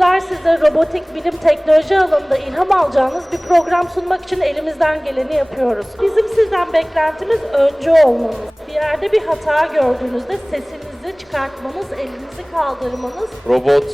robotik, bilim, teknoloji alanında ilham alacağınız bir program sunmak için elimizden geleni yapıyoruz. Bizim sizden beklentimiz öncü olmanız. Bir yerde bir hata gördüğünüzde sesinizi çıkartmanız, elinizi kaldırmanız Robot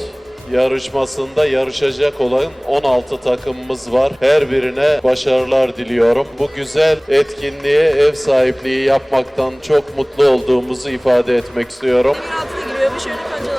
yarışmasında yarışacak olan 16 takımımız var. Her birine başarılar diliyorum. Bu güzel etkinliğe ev sahipliği yapmaktan çok mutlu olduğumuzu ifade etmek istiyorum. Evin altına giriyor ve şöyle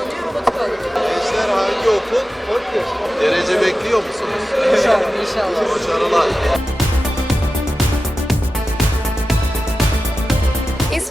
Derece bekliyor musunuz? İnşallah, inşallah. Başarılar.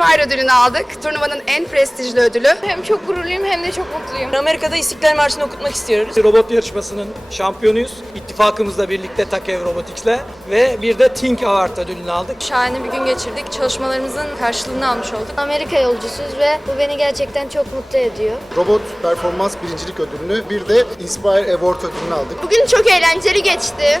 Inspire ödülünü aldık. Turnuvanın en prestijli ödülü. Hem çok gururluyum hem de çok mutluyum. Amerika'da İstiklal Marşı'nı okutmak istiyoruz. Robot yarışmasının şampiyonuyuz. İttifakımızla birlikte Takev Robotics'le ve bir de Think Award ödülünü aldık. Şahane bir gün geçirdik. Çalışmalarımızın karşılığını almış olduk. Amerika yolcusuyuz ve bu beni gerçekten çok mutlu ediyor. Robot Performans Birincilik Ödülünü bir de Inspire Award ödülünü aldık. Bugün çok eğlenceli geçti.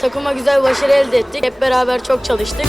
Takıma güzel başarı elde ettik. Hep beraber çok çalıştık.